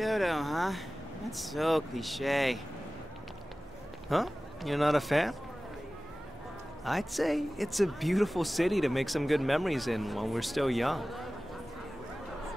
Kyoto, huh? That's so cliche. Huh? You're not a fan? I'd say it's a beautiful city to make some good memories in while we're still young.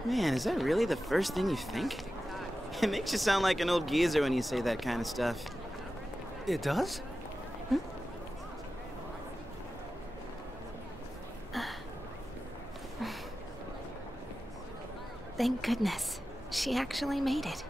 Man, is that really the first thing you think? It makes you sound like an old geezer when you say that kind of stuff. It does? Hmm? Thank goodness. She actually made it.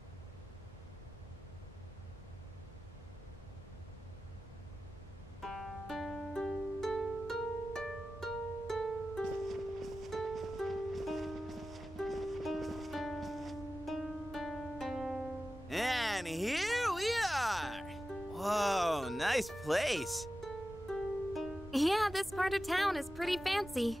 Pretty fancy.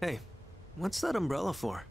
Hey, what's that umbrella for?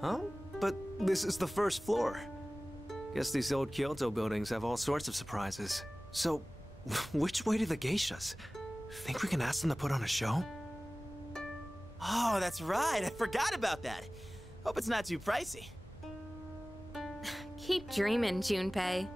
Huh? But this is the first floor. Guess these old Kyoto buildings have all sorts of surprises. So, which way to the geishas? Think we can ask them to put on a show? Oh, that's right. I forgot about that. Hope it's not too pricey. Keep dreaming, Junpei.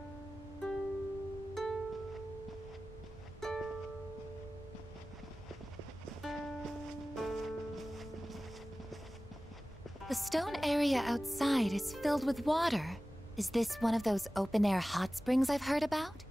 Filled with water. Is this one of those open-air hot springs I've heard about?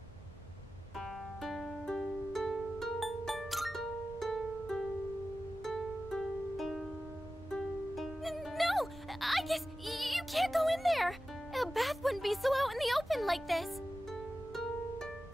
No! I guess you can't go in there! A bath wouldn't be so out in the open like this!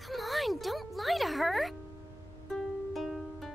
Come on, don't lie to her!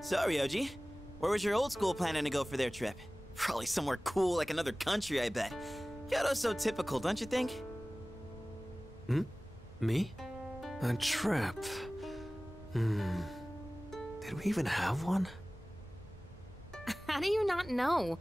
So, Ryoji, where was your old school planning to go for their trip? Probably somewhere cool like another country, I bet. Kyoto's so typical, don't you think? Hmm? Me? A trip. Hmm. Did we even have one? How do you not know?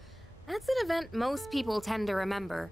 That's an event most people tend to remember.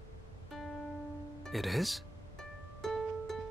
It is?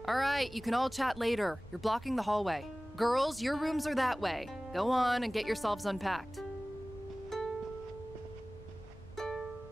All right, you can all chat later. You're blocking the hallway. Girls, your rooms are that way. Go on and get yourselves unpacked.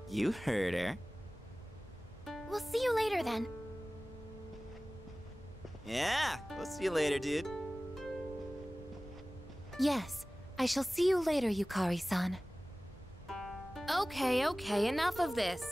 You heard her. We'll see you later then. Yeah, we'll see you later, dude. Yes, I shall see you later, Yukari-san. Okay, okay, enough of this.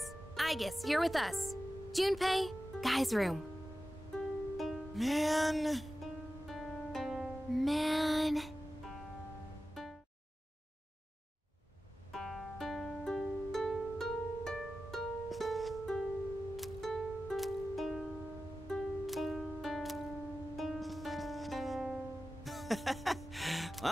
I guess you're with us. Junpei, guy's room. Man. Man...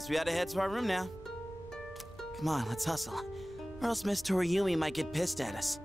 guess we gotta head to our room now. Come on, let's hustle. Or else Miss Toriumi might get pissed at us.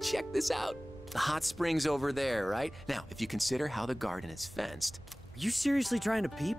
Check this out. The hot spring's over there, right? Now, if you consider how the garden is fenced, Are you seriously trying to peep?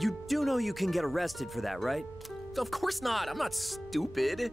You do know you can get arrested for that, right? of course not. I'm not stupid.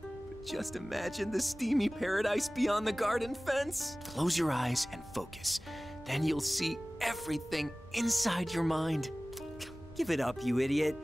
But just imagine the steamy paradise beyond the garden fence. Close your eyes and focus. Then you'll see everything inside your mind. Give it up, you idiot.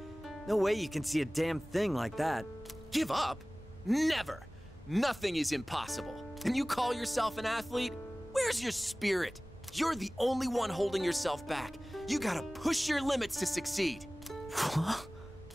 No way you can see a damn thing like that. Give up? Never. Nothing is impossible. And you call yourself an athlete? Where's your spirit? You're the only one holding yourself back. You gotta push your limits to succeed. I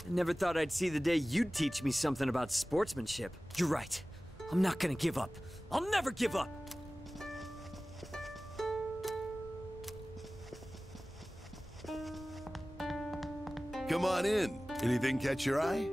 never thought I'd see the day you'd teach me something about sportsmanship. You're right. I'm not gonna give up. I'll never give up! Come on in. Anything catch your eye?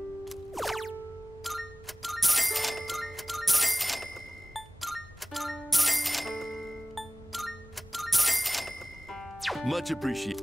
Much appreciated.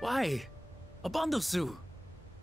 Why? Abandosu!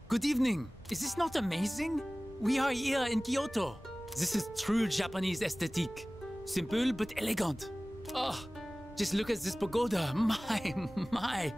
Good evening. Is this not amazing? We are here in Kyoto. This is true Japanese aesthetic. Simple but elegant. Oh, just look at this pagoda. My, my.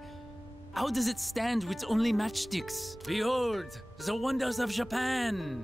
How does it stand with only matchsticks? Behold, the wonders of Japan.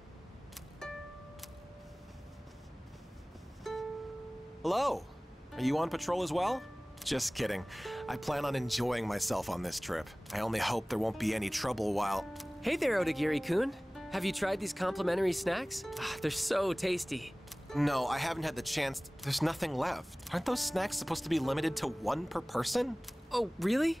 Are you on patrol as well? Just kidding. I plan on enjoying myself on this trip. I only hope there won't be any trouble while. Hey there, Odagiri-kun. Have you tried these complimentary snacks? Ah, they're so tasty. No, I haven't had the chance. There's nothing left. Aren't those snacks supposed to be limited to one per person? Oh, really?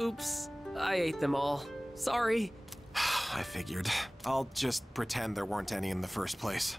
Oops. I ate them all. Sorry. I figured. I'll just pretend there weren't any in the first place.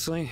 Honestly,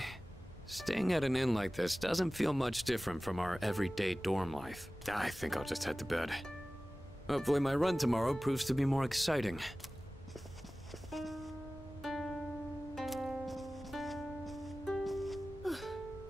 staying at an inn like this doesn't feel much different from our everyday dorm life. I think I'll just head to bed. Hopefully my run tomorrow proves to be more exciting.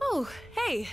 Oh, hey.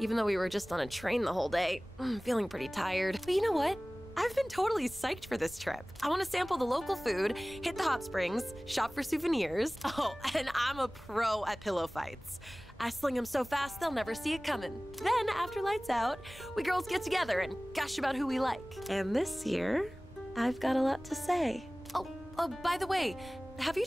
Even though we were just on a train the whole day, I'm feeling pretty tired. But you know what? I've been totally psyched for this trip. I want to sample the local food, hit the hot springs, shop for souvenirs. Oh, and I'm a pro at pillow fights. I sling them so fast they'll never see it coming. Then, after lights out, we girls get together and gush about who we like. And this year, I've got a lot to say. Oh, oh, by the way, have you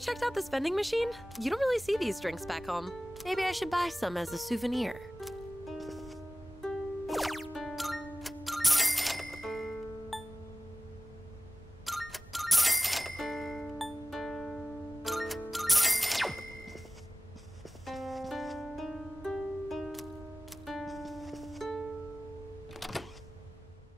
checked out this vending machine? You don't really see these drinks back home. Maybe I should buy some as a souvenir.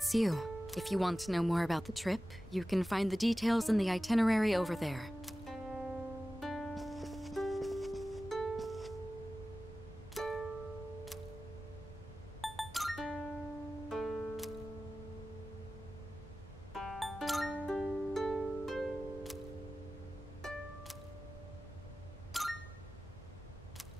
It's you. If you want to know more about the trip, you can find the details in the itinerary over there.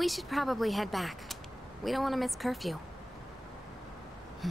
We should probably head back. We don't want to miss curfew.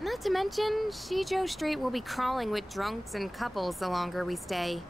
Not to mention, Shijo Street will be crawling with drunks and couples the longer we stay.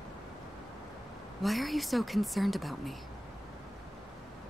Why are you so concerned about me?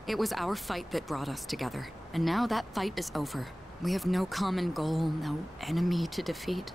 It was our fight that brought us together, and now that fight is over. We have no common goal, no enemy to defeat.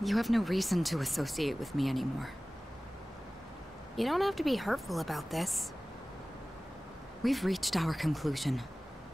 You have no reason to associate with me anymore. You don't have to be hurtful about this. We've reached our conclusion.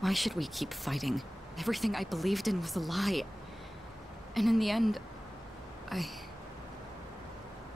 Why should we keep fighting? Everything I believed in was a lie. And in the end, I...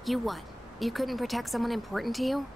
You what? You couldn't protect someone important to you?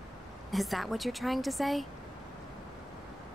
Is that what you're trying to say?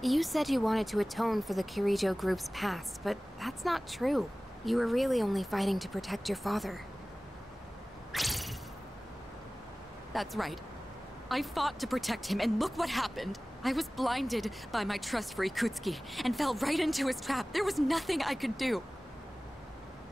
You said you wanted to atone for the Kirijo group's past, but that's not true. You were really only fighting to protect your father. That's right. I fought to protect him, and look what happened. I was blinded by my trust for Ikutsuki, and fell right into his trap. There was nothing I could do.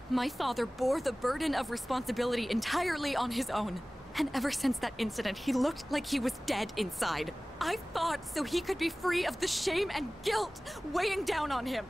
My father bore the burden of responsibility entirely on his own. And ever since that incident, he looked like he was dead inside. I fought so he could be free of the shame and guilt weighing down on him.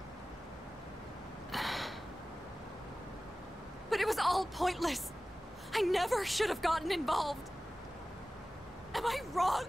But it was all pointless. I never should have gotten involved. Am I wrong?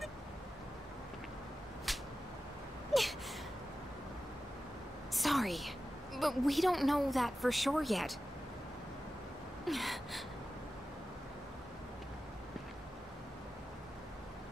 Sorry, but we don't know that for sure yet.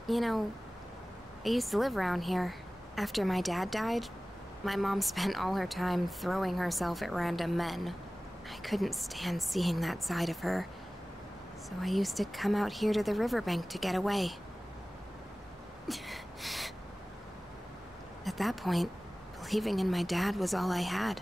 You know, I used to live around here. After my dad died, my mom spent all her time throwing herself at random men. I couldn't stand seeing that side of her, so I used to come out here to the riverbank to get away. At that point, believing in my dad was all I had.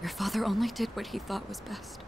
Your father only did what he thought was best.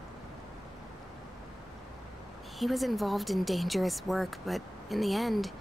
He was involved in dangerous work, but in the end,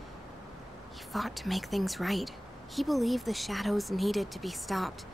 he fought to make things right. He believed the shadows needed to be stopped,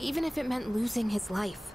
even if it meant losing his life.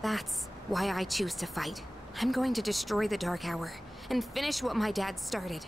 That's why I choose to fight. I'm going to destroy the Dark Hour and finish what my dad started.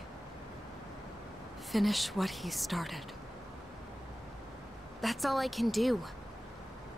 Finish what he started. That's all I can do.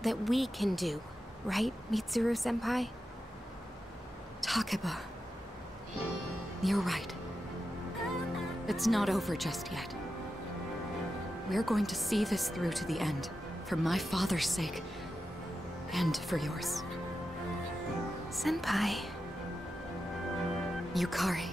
That we can do, right, Mitsuru-senpai? Takeba. You're right. It's not over just yet. We're going to see this through to the end. For my father's sake. And for yours. Senpai. Yukari.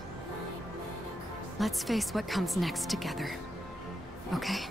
Let's face what comes next together. Okay?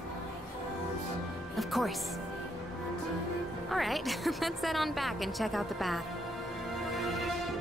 Of course. All right, let's head on back and check out the bath.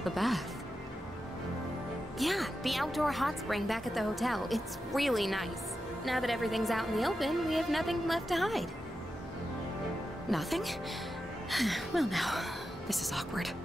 The bath? Yeah, the outdoor hot spring back at the hotel. It's really nice. Now that everything's out in the open, we have nothing left to hide. Nothing? Well now, this is awkward.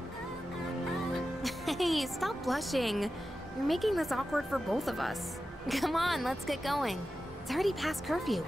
Hey, stop blushing. You're making this awkward for both of us. Come on, let's get going. It's already past curfew.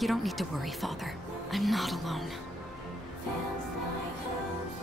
You don't need to worry, Father. I'm not alone.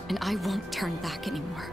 And I won't turn back anymore.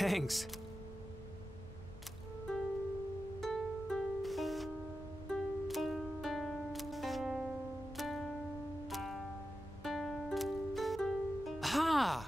Thanks. Ah!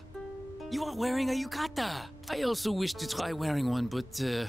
You are wearing a yukata! I also wish to try wearing one, but uh,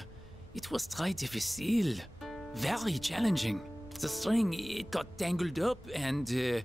It was très difficile. Very challenging. The string, it got tangled up and, uh,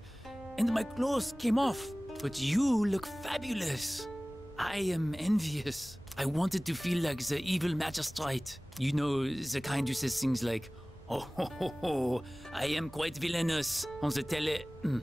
and my clothes came off. But you look fabulous. I am envious. I wanted to feel like the evil magistrate. You know, the kind who says things like, Oh, ho, ho, ho, I am quite villainous on the tele. mm,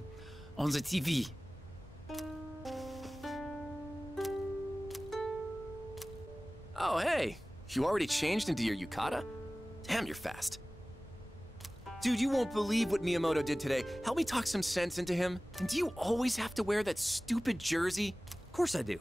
on the TV. Oh, hey. You already changed into your yukata? Damn, you're fast. Dude, you won't believe what Miyamoto did today. Help me talk some sense into him. And do you always have to wear that stupid jersey? Of course I do.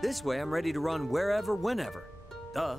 This way I'm ready to run wherever, whenever. Duh.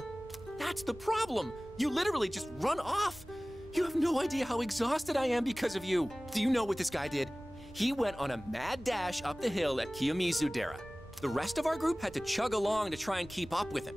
That's the problem. You literally just run off. You have no idea how exhausted I am because of you. Do you know what this guy did? He went on a mad dash up the hill at Kiyomizu Dera. The rest of our group had to chug along to try and keep up with him.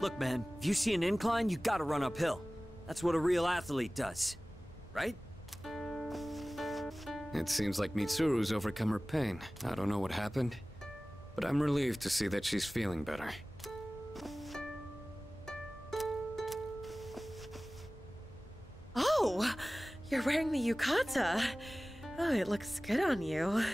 Look, man, if you see an incline, you gotta run uphill. That's what a real athlete does. Right? It seems like Mitsuru's overcome her pain. I don't know what happened, but I'm relieved to see that she's feeling better. Oh, you're wearing the yukata. Oh, it looks good on you.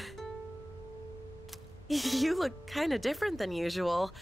You look kind of different than usual.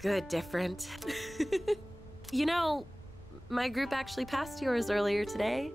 Good different. you know, my group actually passed yours earlier today.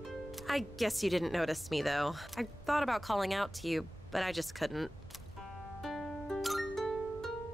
I guess you didn't notice me, though. I thought about calling out to you, but I just couldn't.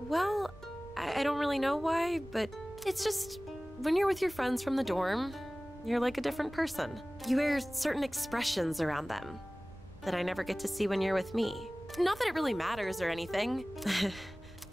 Well, I, I don't really know why, but it's just when you're with your friends from the dorm, you're like a different person. You wear certain expressions around them that I never get to see when you're with me. Not that it really matters or anything.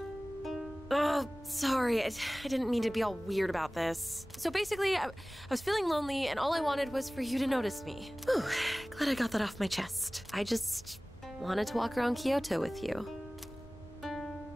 oh, sorry. I, I didn't mean to be all weird about this. So basically, I, I was feeling lonely, and all I wanted was for you to notice me. Whew, glad I got that off my chest. I just wanted to walk around Kyoto with you.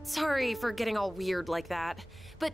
Sorry for getting all weird like that, but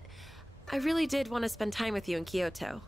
I really did want to spend time with you in Kyoto.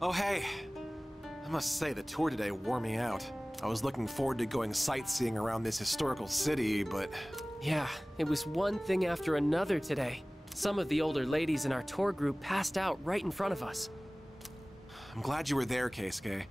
Oh, hey. I must say, the tour today wore me out. I was looking forward to going sightseeing around this historical city, but... Yeah, it was one thing after another today. Some of the older ladies in our tour group passed out right in front of us. I'm glad you were there, Keisuke.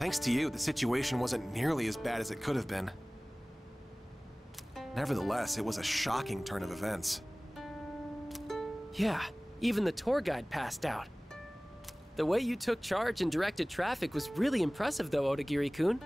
Thanks to you, the situation wasn't nearly as bad as it could have been. Nevertheless, it was a shocking turn of events. Yeah, even the tour guide passed out. The way you took charge and directed traffic was really impressive, though, Odagiri-kun.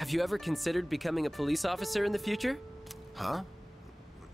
Have you ever considered becoming a police officer in the future? Huh?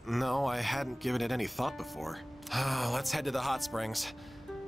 No, I hadn't given it any thought before. Ah, let's head to the hot springs.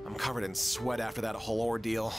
I'm covered in sweat after that whole ordeal.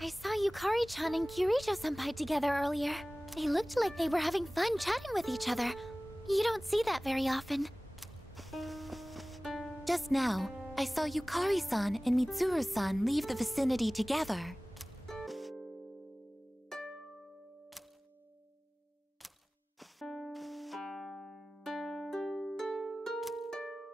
I saw Yukari-chan and Kirijo-senpai together earlier. They looked like they were having fun chatting with each other. You don't see that very often. Just now, I saw Yukari-san and Mitsuru-san leave the vicinity together.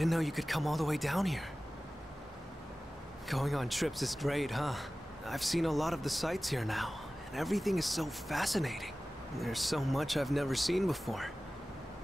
Didn't know you could come all the way down here. Going on trips is great, huh? I've seen a lot of the sights here now, and everything is so fascinating. There's so much I've never seen before.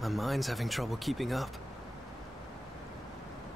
My mind's having trouble keeping up.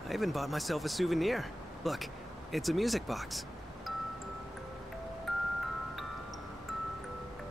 I even bought myself a souvenir. Look, it's a music box.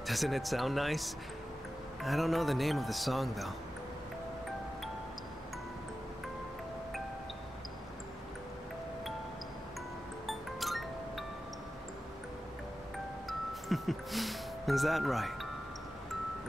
Doesn't it sound nice? I don't know the name of the song, though. Is that right?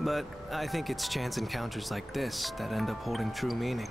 But I think it's chance encounters like this that end up holding true meaning.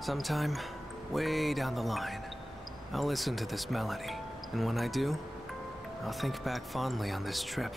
Sometime, way down the line, I'll listen to this melody, and when I do, I'll think back fondly on this trip.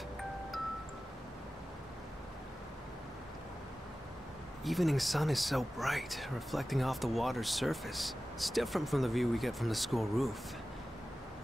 Evening sun is so bright, reflecting off the water's surface. It's different from the view we get from the school roof.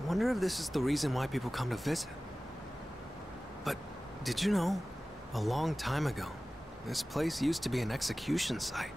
I wonder if this is the reason why people come to visit. Did you know, a long time ago, this place used to be an execution site.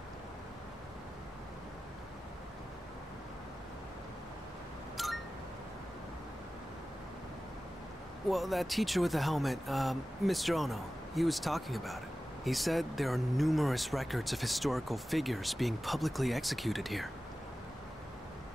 Well, that teacher with the helmet, um, Mr. Ono, he was talking about it. He said there are numerous records of historical figures being publicly executed here.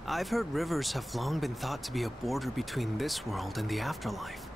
I've heard rivers have long been thought to be a border between this world and the afterlife.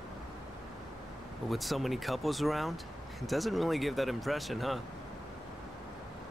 But with so many couples around, it doesn't really give that impression, huh?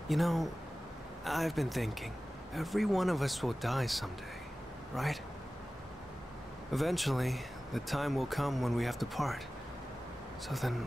You know, I've been thinking, every one of us will die someday, right? Eventually, the time will come when we have to part. So then,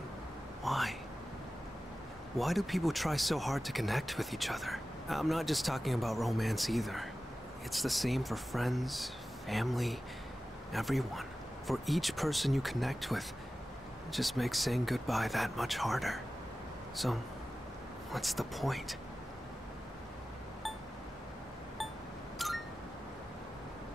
why? Why do people try so hard to connect with each other? I'm not just talking about romance either. It's the same for friends, family, everyone. For each person you connect with, just makes saying goodbye that much harder. So, what's the point?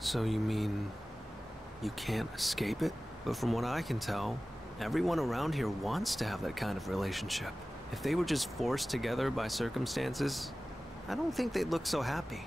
So you mean you can't escape it? But from what I can tell, everyone around here wants to have that kind of relationship. If they were just forced together by circumstances, I don't think they'd look so happy.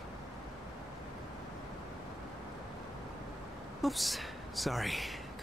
Oops, sorry.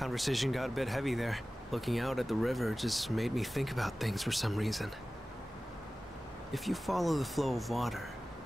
Conversation got a bit heavy there. Looking out at the river just made me think about things for some reason. If you follow the flow of water,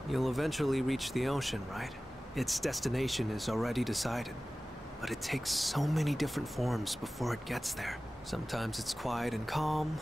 you'll eventually reach the ocean, right? Its destination is already decided, but it takes so many different forms before it gets there. Sometimes it's quiet and calm,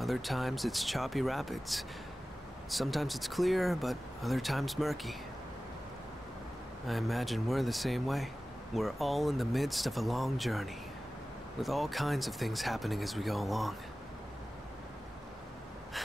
other times it's choppy rapids. Sometimes it's clear, but other times murky. I imagine we're the same way. We're all in the midst of a long journey, with all kinds of things happening as we go along.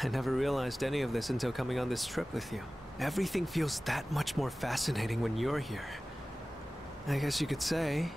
I never realized any of this until coming on this trip with you. Everything feels that much more fascinating when you're here. I guess you could say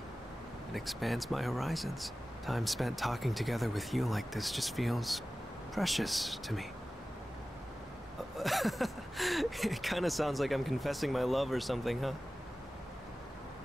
it expands my horizons. Time spent talking together with you like this just feels precious to me. it kind of sounds like I'm confessing my love or something,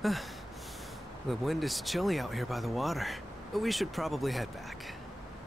huh? the wind is chilly out here by the water. But we should probably head back.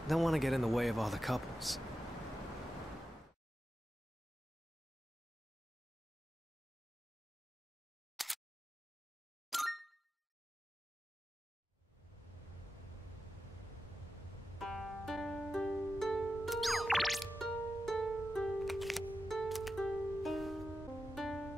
Don't want to get in the way of all the couples.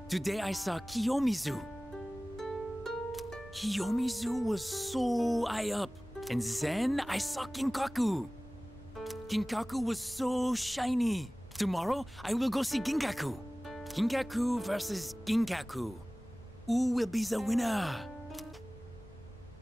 Today I saw Kiyomizu. Kiyomizu was so high up. And then I saw Kinkaku. Kinkaku was so shiny. Tomorrow I will go see Ginkaku. Kinkaku versus Ginkaku. Who will be the winner?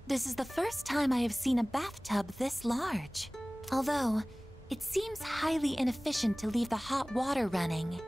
This is the first time I have seen a bathtub this large. Although, it seems highly inefficient to leave the hot water running.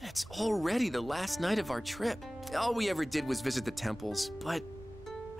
It's already the last night of our trip. All we ever did was visit the temples, but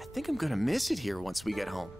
I think I'm gonna miss it here once we get home.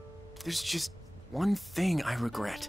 There's just one thing I regret.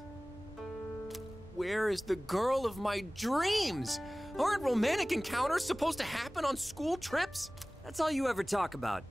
Where is the girl of my dreams? Aren't romantic encounters supposed to happen on school trips? That's all you ever talk about.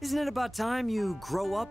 Isn't it about time you grow up?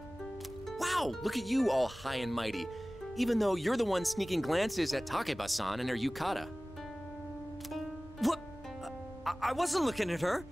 Wow, look at you all high and mighty. Even though you're the one sneaking glances at Takeba-san and her yukata. What? I, I wasn't looking at her.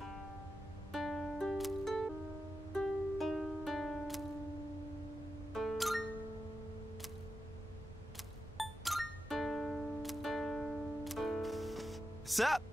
Sup?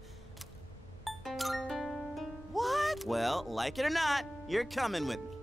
What? Well, like it or not, you're coming with me.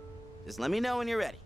Just let me know when you're ready.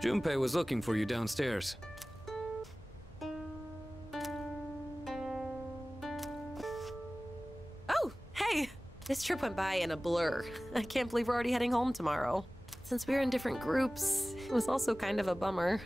Junpei was looking for you downstairs. Oh, hey! This trip went by in a blur. I can't believe we're already heading home tomorrow. Since we're in different groups, it was also kind of a bummer.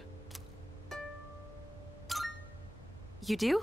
You do?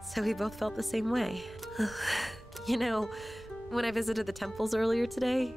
So we both felt the same way. you know, when I visited the temples earlier today,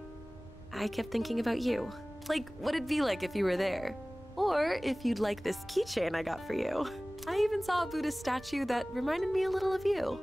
I kept thinking about you. Like, what it'd be like if you were there. Or if you'd like this keychain I got for you. I even saw a Buddhist statue that reminded me a little of you.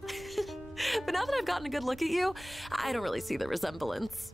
but now that I've gotten a good look at you, I don't really see the resemblance.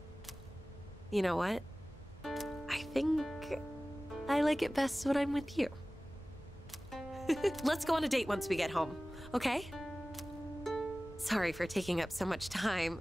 You know what? I think I like it best when I'm with you. Let's go on a date once we get home, okay? Sorry for taking up so much time.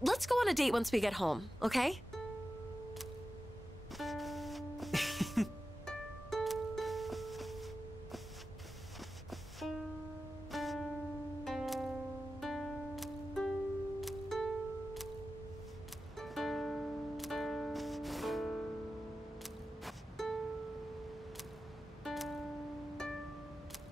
Let's go on a date once we get home, okay?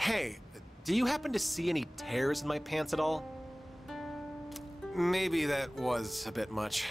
Hey, do you happen to see any tears in my pants at all? Maybe that was a bit much.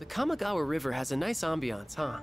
The Kamogawa River has a nice ambiance, huh?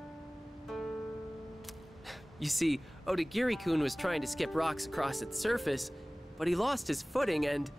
You see, Odagiri-kun was trying to skip rocks across its surface, but he lost his footing and...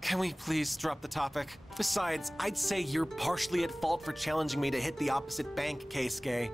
Can we please drop the topic? Besides, I'd say you're partially at fault for challenging me to hit the opposite bank, Keisuke.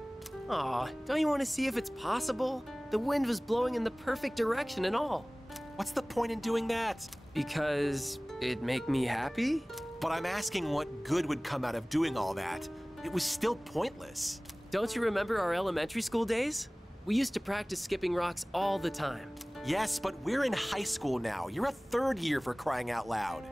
Aw, don't you want to see if it's possible? The wind was blowing in the perfect direction and all. What's the point in doing that? Because it'd make me happy? But I'm asking what good would come out of doing all that. It was still pointless. Don't you remember our elementary school days? We used to practice skipping rocks all the time. Yes, but we're in high school now. You're a third year for crying out loud.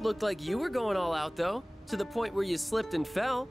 Looked like you were going all out, though, to the point where you slipped and fell.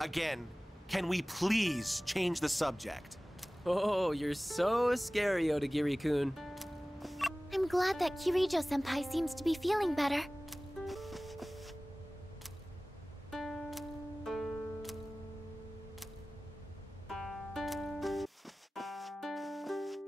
Again, can we please change the subject? Oh, you're so scary, Odagiri-kun. I'm glad that Kirijo-senpai seems to be feeling better.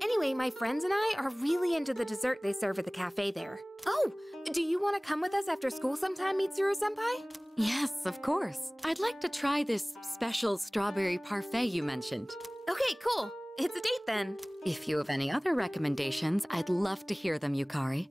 Anyway, my friends and I are really into the dessert they serve at the cafe there. Oh, do you want to come with us after school sometime, Mitsuru senpai? Yes, of course. I'd like to try this special strawberry parfait you mentioned. Okay, cool. It's a date then. If you have any other recommendations, I'd love to hear them, Yukari.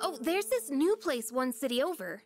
Oh, there's this new place one city over.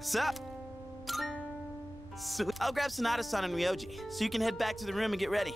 Sup? So I'll grab Sanada-san and Ryoji, so you can head back to the room and get ready.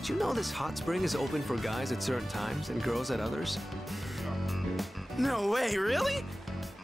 Did you know this hot spring is open for guys at certain times and girls at others? No way, really?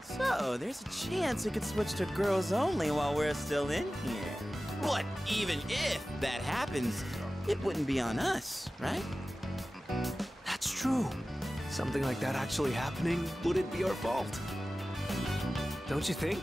So, there's a chance it could switch to girls only while we're still in here. But even if that happens, it wouldn't be on us, right? That's true. Something like that actually happening wouldn't be our fault. Don't you think?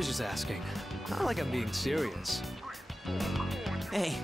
Was just asking. Not like I'm being serious. Hey,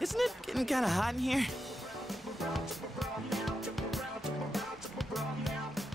isn't it getting kind of hot in here?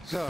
So,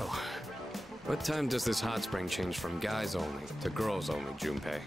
what time does this hot spring change from guys only to girls only, Junpei?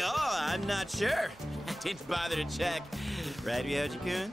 Oh, I'm not sure. I didn't bother to check. Right, Ryoji-kun?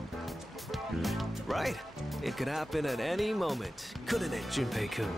Right. It could happen at any moment, couldn't it, Junpei-kun?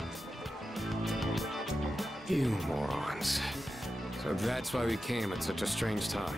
You morons. So that's why we came at such a strange time.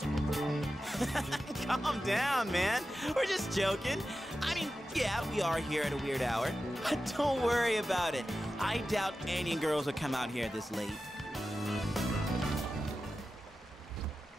Calm down, man. We're just joking. I mean, yeah, we are here at a weird hour. But don't worry about it. I doubt any girls will come out here this late.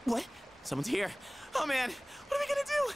What? Someone's here. Oh man, what are we gonna do?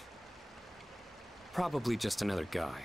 Probably just another guy.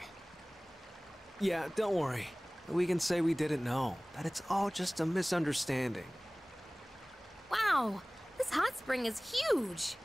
Yeah, don't worry. We can say we didn't know, that it's all just a misunderstanding. Wow, this hot spring is huge.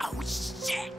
Oh, shit!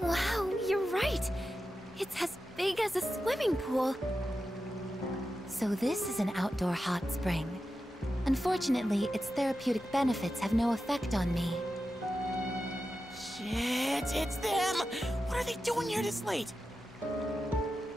Wow, you're right. It's as big as a swimming pool. So this is an outdoor hot spring. Unfortunately, its therapeutic benefits have no effect on me. Shit, it's them! What are they doing here this late?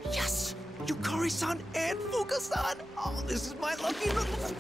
Yes! Yukari-san and Fuka-san! Oh, this is my lucky little...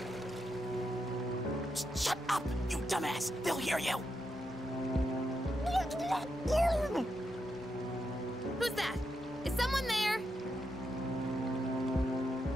Shut up, you dumbass! They'll hear you! Who's that? Is someone there?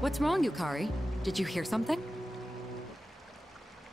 What's wrong, Yukari? Did you hear something?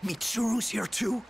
Mitsuru's here too?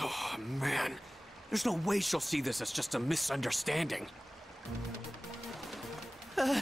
Oh, man. There's no way she'll see this as just a misunderstanding. Uh,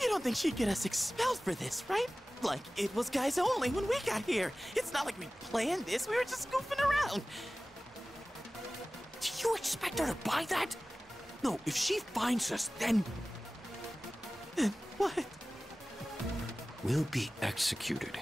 you don't think she'd get us expelled for this, right? Like, it was guys only when we got here. It's not like we planned this, we were just goofing around. Do you expect her to buy that? No, if she finds us, then... Then what? We'll be executed.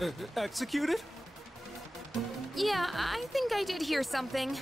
Uh, executed? Yeah, I think I did hear something.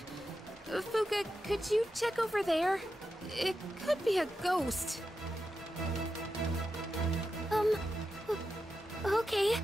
Fuka, could you check over there? It could be a ghost. Um, okay.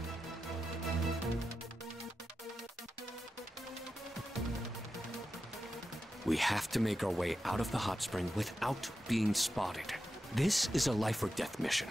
We have to make our way out of the hot spring without being spotted. This is a life or death mission.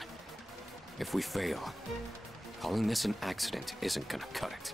If we fail, calling this an accident isn't gonna cut it.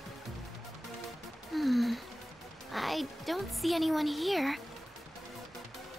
I don't see anyone here.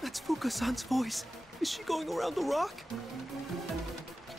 That's Fuka-san's voice. Is she going around the rock?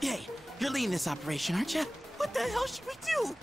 Hey, you're leading this operation, aren't you? What the hell should we do?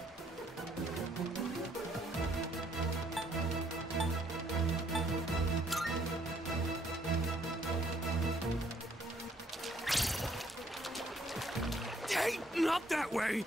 Hey, not that way!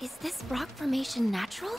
Is this rock formation natural?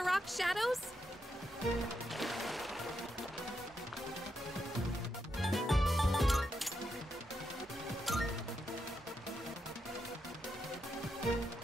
The rock shadows?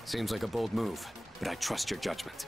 Seems like a bold move, but I trust your judgment.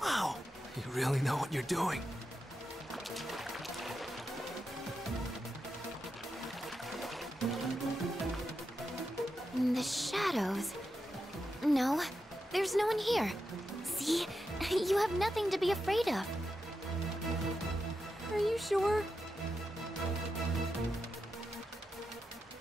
Wow, you really know what you're doing. Have nothing to be afraid of. Are you sure?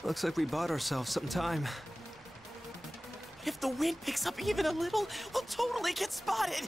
Looks like we bought ourselves some time. If the wind picks up even a little, we'll totally get spotted!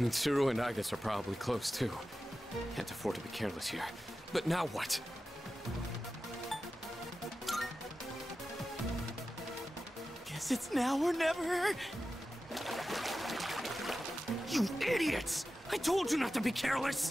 Mitsuru and Aigis are probably close too. Can't afford to be careless here. But now what? Guess it's now or never. You idiots! I told you not to be careless!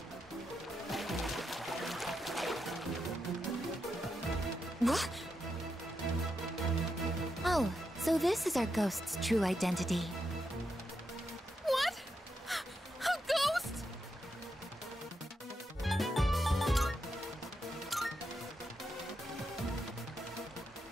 What? Oh, so this is our ghost's true identity. What? A ghost?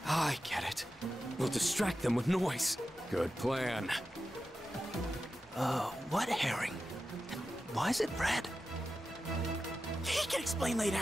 I get it. We'll distract them with noise. Good plan. Uh, what herring? And why is it red? He can explain later.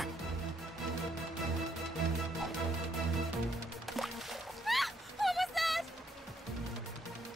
Ah, what was that?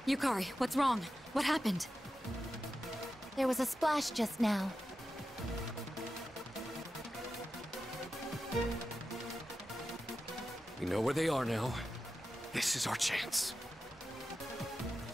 Yukari, what's wrong? What happened? There was a splash just now. We know where they are now. This is our chance.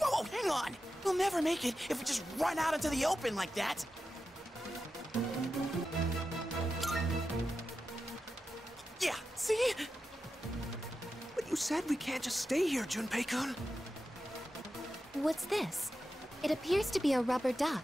Whoa, hang on! We'll never make it if we just run out into the open like that. Yeah, see? But you said we can't just stay here, Junpei-kun. What's this? It appears to be a rubber duck.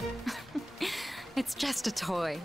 It's just a toy.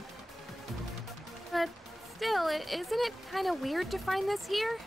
But still, isn't it kind of weird to find this here?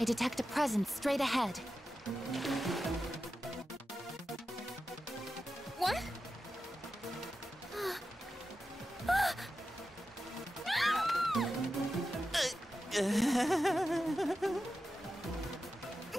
I detect a presence straight ahead. What?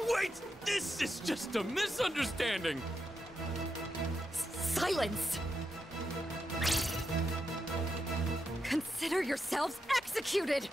Wait! This is just a misunderstanding! S silence! Consider yourselves executed!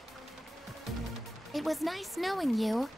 It was nice knowing you.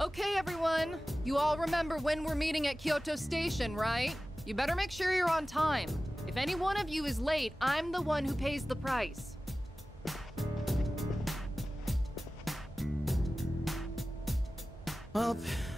Okay, everyone. You all remember when we're meeting at Kyoto Station, right? You better make sure you're on time. If any one of you is late, I'm the one who pays the price.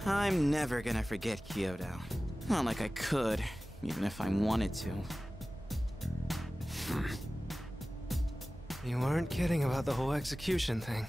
I'm never gonna forget Kyoto. Not like I could, even if I wanted to. You weren't kidding about the whole execution thing.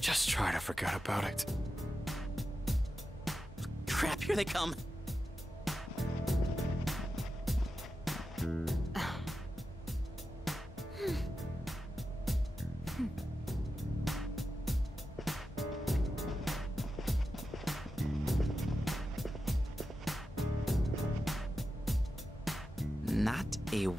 Just try to forget about it. Crap, here they come.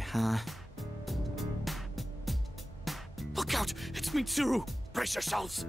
Huh? Look out! It's Mitsuru! Brace yourselves!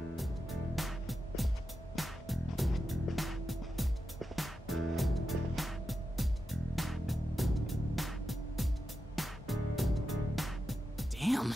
Damn,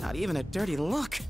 not even a dirty look.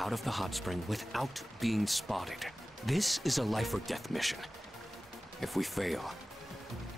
Out of the hot spring without being spotted. This is a life or death mission. If we fail,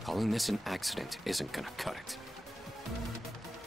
calling this an accident isn't gonna cut it.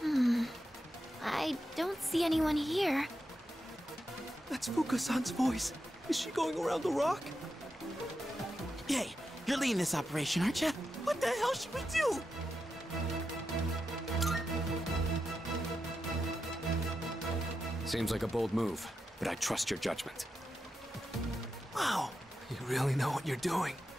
hmm. I don't see anyone here. That's Fuka-san's voice. Is she going around the rock? Hey, you're leading this operation, aren't you? What the hell should we do? Seems like a bold move, but I trust your judgment. Wow, you really know what you're doing.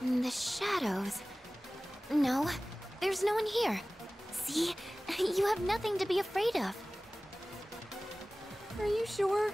The shadows. No, there's no one here. See? You have nothing to be afraid of. Are you sure?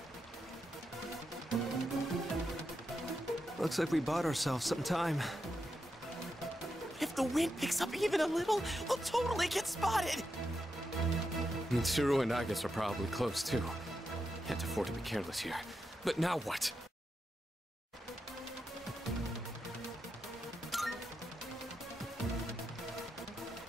Looks like we bought ourselves some time. If the wind picks up even a little, we'll totally get spotted. Mitsuru and Aigis are probably close too. Can't afford to be careless here. But now what?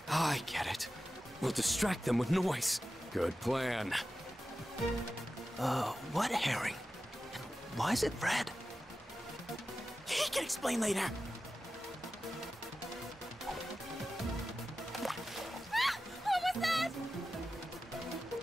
I get it. We'll distract them with noise. Good plan. Uh, what herring? And why is it red? He can explain later.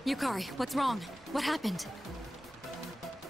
Yukari, what's wrong? What happened?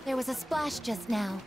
There was a splash just now.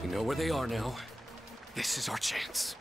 We know where they are now. This is our chance.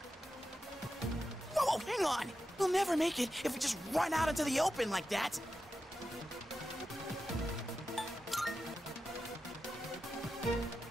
Whoa, hang on. We'll never make it if we just run out into the open like that.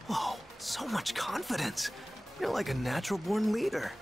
Whoa, so much confidence. You're like a natural-born leader.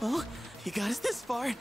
Well, you got us this far.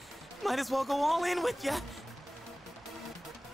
Might as well go all in with ya.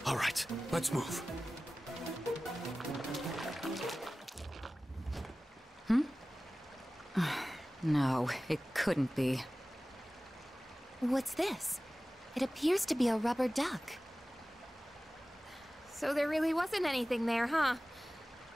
All right, let's move. Hmm? No, it couldn't be. What's this? It appears to be a rubber duck. So there really wasn't anything there, huh?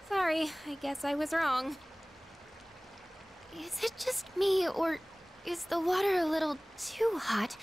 Sorry, I guess I was wrong. Is it just me, or is the water a little too hot?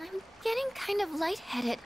I'm getting kind of lightheaded.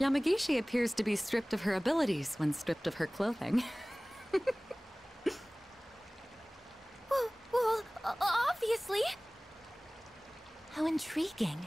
Yamagishi appears to be stripped of her abilities when stripped of her clothing. Well, well, obviously. How intriguing.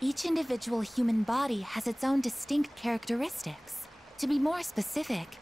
Each individual human body has its own distinct characteristics. To be more specific,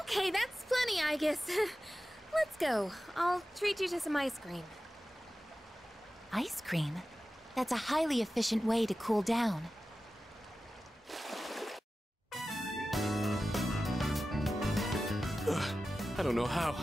Okay, that's plenty, I guess. Let's go. I'll treat you to some ice cream. ice cream. That's a highly efficient way to cool down. I don't know how,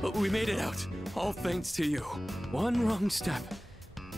but we made it out. All thanks to you. One wrong step,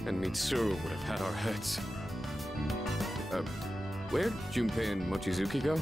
and Mitsuru would have had our heads. Uh, where'd Junpei and Mochizuki go?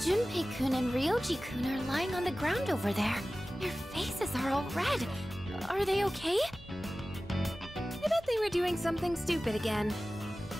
Junpei-kun and Ryoji-kun are lying on the ground over there. Their faces are all red. Are they okay? I bet they were doing something stupid again.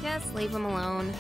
Just leave them alone.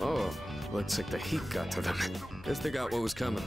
Oh, looks like the heat got to them. Guess they got what was coming.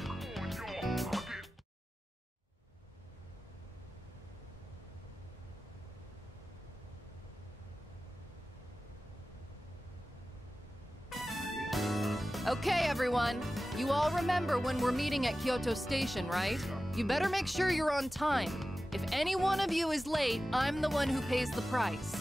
Remember when we're meeting at Kyoto Station, right? You better make sure you're on time. If any one of you is late, I'm the one who pays the price.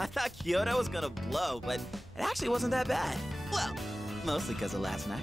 I thought Kyoto was gonna blow, but it actually wasn't that bad. Well, mostly because of last night.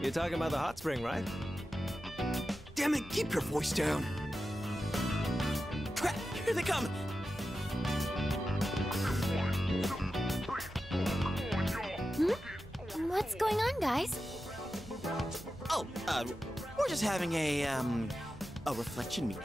You're talking about the hot spring, right? Damn it, keep your voice down. Crap, here they come! What's going on, guys? Oh, uh, we're just having a, um, a reflection meeting.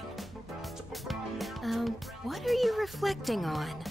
Um, what are you reflecting on?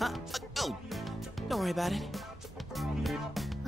Uh, uh, oh, don't worry about it.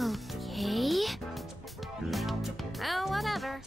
Okay. Oh, whatever.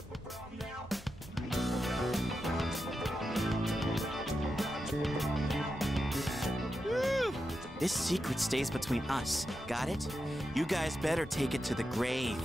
This secret stays between us. Got it? You guys better take it to the grave.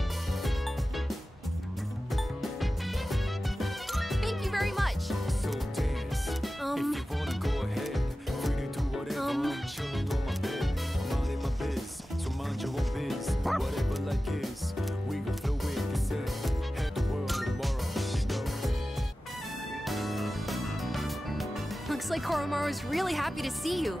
Looks like Koromaru's really happy to see you.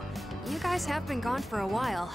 You guys have been gone for a while.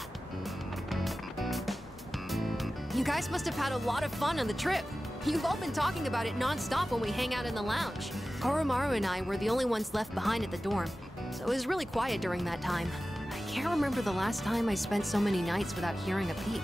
You guys must have had a lot of fun on the trip. You've all been talking about it nonstop when we hang out in the lounge. Koromaru and I were the only ones left behind at the dorm, so it was really quiet during that time. I can't remember the last time I spent so many nights without hearing a peep.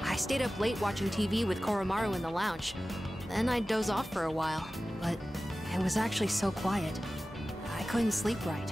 I stayed up late watching TV with Koromaru in the lounge. Then I'd doze off for a while, but it was actually so quiet. Couldn't sleep right.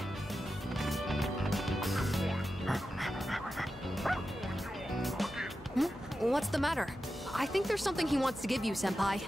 Hmm? What's the matter? I think there's something he wants to give you, Senpai.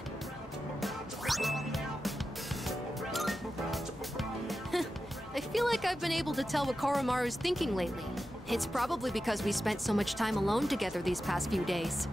I feel like I've been able to tell what Koromaru's thinking lately. It's probably because we spent so much time alone together these past few days.